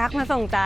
รักมาส่งใจ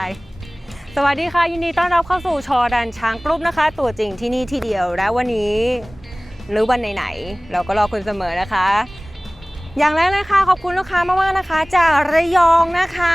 สวัสดีค่ะ ยินดีต้อนรับเข้าสู่ชอดันช้างกรุ๊ปนะคะ ตัวจริงที่นี่ที่เดียวและวันนี้ หรือวันไหนๆเราก็รอคุณเสมอนะคะ อย่างแรกเลยค่ะขอบคุณลูกค้ามากๆนะคะ จากระยองนะคะ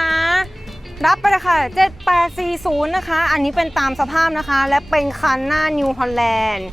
รับไปเลยค่ะ 7840 นะคะ อันนี้เป็นตามสภาพนะคะ และเป็นคันหน้านิวฮอลแลนด์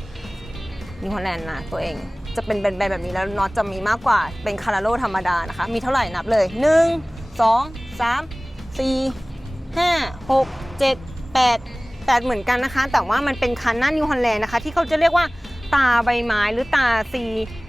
นิวฮอลแลนด์นะตัวเองจะเป็นแบนๆแบบนี้แล้วน็อตจะมีมากกว่าเป็นคาราโลธรรมดานะคะ มีเท่าไหร่นับเลย 1 2 3 4 5 6 7 8 8 เหมือนกันนะคะ แต่ว่ามันเป็นคันหน้านิวฮอลแลนด์นะคะ ที่เขาจะเรียกว่าตาใบไม้หรือตา C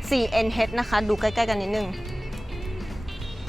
C N H นะคะ ดูใกล้ ๆ กันนิดนึง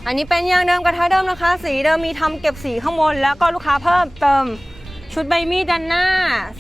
อันนี้เป็นยางเดิมกระทะเดิมนะคะ สีเดิมมีทำเก็บสีข้างบน แล้วก็ลูกค้าเพิ่มเติมชุดใบมีดด้านหน้า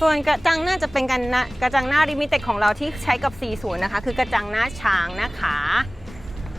ส่วนกระจังหน้าจะเป็นกันนะกระจังหน้าลิมิเต็ดของเราที่ใช้กับ40นะคะ คือกระจังหน้าช้างนะคะ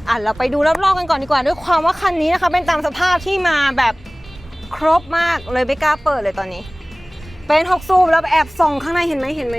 อะเราไปดูรอบๆกันก่อนดีกว่า ด้วยความว่าคันนี้นะคะ เป็นตามสภาพที่มาแบบ ครบมากเลยไม่กล้าเปิดเลยตอนนี้ เป็น6สูบแล้วแอบส่องข้างในเห็นไหมเห็นไหม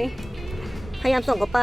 พยายามส่องเข้าไป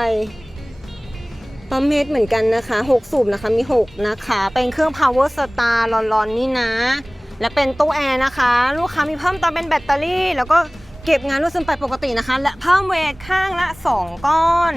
ปั๊มเมตรเหมือนกันนะคะ6สูบนะคะมี 6 นะคะ เป็นเครื่อง power star ร้อนๆนี่นะ และเป็นตู้แอร์นะคะ ลูกค้ามีเพิ่มติมเป็นแบตเตอรี่ แล้วก็เก็บงานรูดซึมไปปกตินะคะ และเพิ่มเวทข้างละ 2 ก้อน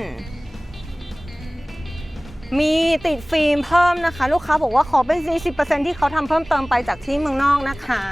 มีติดฟิล์มเพิ่มนะคะ ลูกค้าบอกว่าขอเป็น 40%ที่เขาทำเพิ่มเติมไปจากที่เมืองนอกนะคะ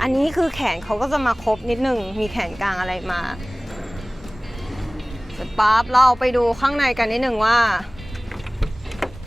อันนี้คือแขนเขาก็จะมาครบนิดนึง มีแขนกลางอะไรมาเสร็จปั๊บเราไปดูข้างในกันนิดนึงว่า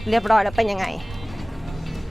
เรียบร้อยแล้วเป็นยังไง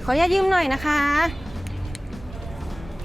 ขออนุญาตยืมหน่อยนะคะ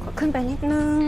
ขอขึ้นไปนิดนึง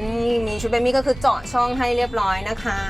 นี่มีชุดเบมี่ก็คือเจาะช่องให้เรียบร้อยนะคะ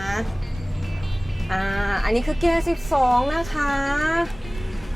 อ่าอันนี้คือเกียร์ 12 นะคะ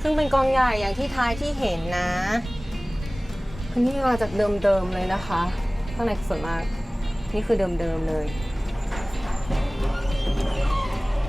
ซึ่งเป็นกองใหญ่อย่างที่ท้ายที่เห็นนะ อันนี้มาจากเดิมๆเลยนะคะ ข้างในส่วนมาก นี่คือเดิมๆเลย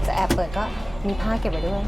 จะแอบเปิดก็มีผ้าเก็บไว้ด้วย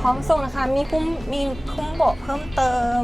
พร้อมส่งนะคะ มีคุ้มมีคุ้มเบาะเพิ่มเติม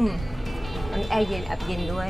อันนี้แอร์เย็นแอบเย็นด้วย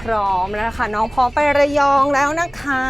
พร้อมแล้วนะคะน้องพร้อมไประยองแล้วนะคะ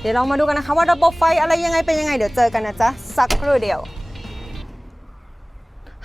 เดี๋ยวเรามาดูกันนะคะ ว่าระบบไฟอะไรยังไงเป็นยังไง เดี๋ยวเจอกันนะจ๊ะสักครู่เดียว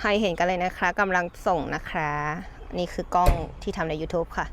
ให้เห็นกันเลยนะคะกำลังส่งนะคะ นี่คือกล้องที่ทำใน YouTube ค่ะ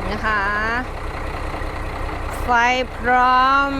นี่นะคะ ไฟพร้อม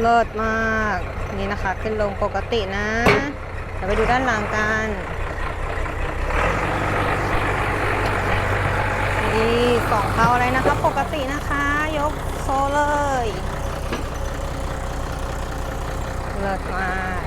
เลิศมาก นี่นะคะ ขึ้นลงปกตินะเดี๋ยวไปดูด้านหลังกัน สองเขาอะไรนะคะ ปกตินะคะ ยกโซเลยเลิศมาก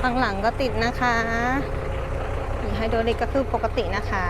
ข้างหลังก็ติดนะคะมีไฮโดรลิกก็คือปกตินะคะ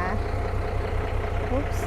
อุ๊ปส์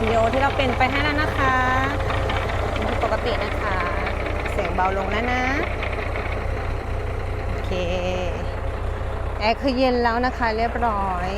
วิดีโอที่เราเป็นไปให้แล้วนะคะ ปกตินะคะ สียงเบาลงแล้วนะ โอเคแอร์คือเย็นแล้วนะคะเรียบร้อย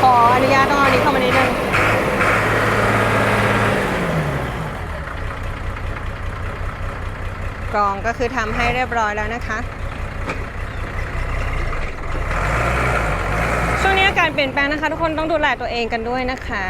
ขออนุญาตต้องเอาอันนี้เข้ามานิดนึงกรองก็คือทำให้เรียบร้อยแล้วนะคะ ช่วงนี้อาการ เปลี่ยนแปลงนะคะ ทุกคนต้องดูแลตัวเองกันด้วยนะคะ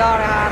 ยอดนะครับ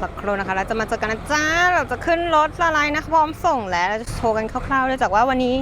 สักครู่นะคะเราจะมาเจอกันนะจ้าเราจะขึ้นรถละลายนะพร้อมส่งแล้วเราจะโชว์กันคร่าวๆด้วยจากว่าวันนี้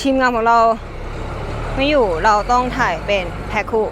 ทีมงานของเราไม่อยู่เราต้องถ่ายเป็นแพ็คคู่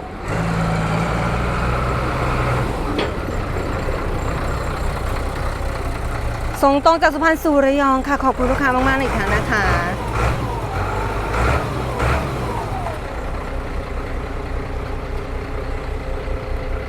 ส่งตรงจากสุพรรณสูระยองค่ะ ขอบคุณลูกค้ามากๆอีกครั้งนะคะ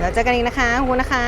แล้วเจอกันอีกนะคะขอบคุณนะคะ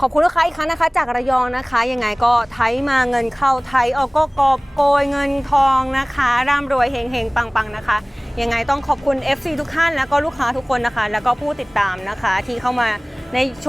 ขอบคุณลูกค้าอีกครั้งนะคะ จากระยองนะคะ ยังไงก็ไทยมาเงินเข้าไทยออกก็กอบโกยเงินทองนะคะร่ำรวยเฮงเฮงปังปังนะคะ ยังไงต้องขอบคุณ FC ทุกท่านแล้วก็ลูกค้าทุกคนนะคะ แล้วก็ผู้ติดตามนะคะ ที่เข้ามาในช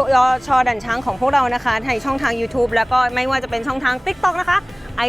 ชอดันช้างของพวกเรานะคะในช่องทาง YouTube แล้วก็ไม่ว่าจะเป็นช่องทาง TikTok นะคะ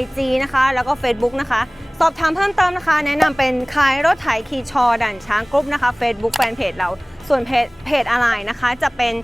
IG นะคะ แล้วก็ Facebook นะคะ สอบถามเพิ่มเติมนะคะ แนะนำเป็นขายรถไถคีชอดันช้างกรุ๊ปนะคะ Facebook แฟนเพจเราส่วนเพจเพจอะไรนะคะ จะเป็น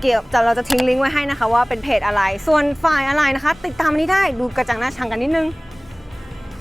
เกี่ยวจะเราจะทิ้งลิงก์ไว้ให้นะคะว่าเป็นเพจอะไร ส่วนฝ่ายอะไรนะคะ ติดตามอันนี้ได้ดูกระจังหน้าช้างกันนิดนึง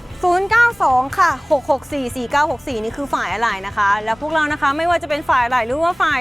092 ค่ะ 664 4964 นี่คือฝ่ายอะไรนะคะ แล้วพวกเรานะคะไม่ว่าจะเป็นฝ่ายอะไรหรือว่าฝ่าย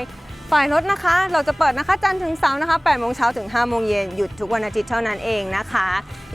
ฝ่ายรถนะคะ เราจะเปิดนะคะจันทร์ถึงเสาร์นะคะ8โมงเช้าถึง5โมงเย็นหยุดทุกวันอาทิตย์เท่านั้นเองนะคะ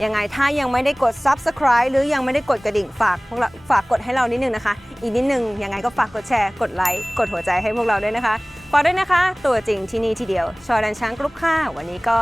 ยังไงถ้ายังไม่ได้กด subscribe หรือยังไม่ได้กดกระดิ่งฝากพวกเราฝากกดให้เรานิดนึงนะคะ อีกนิดนึงยังไงก็ฝากกดแชร์ กดไลค์กดหัวใจให้พวกเราด้วยนะคะฝากด้วยนะคะ ตัวจริงที่นี่ทีเดียวชอดันช้างกรุ๊ปค่ะวันนี้ก็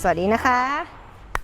สวัสดีนะคะ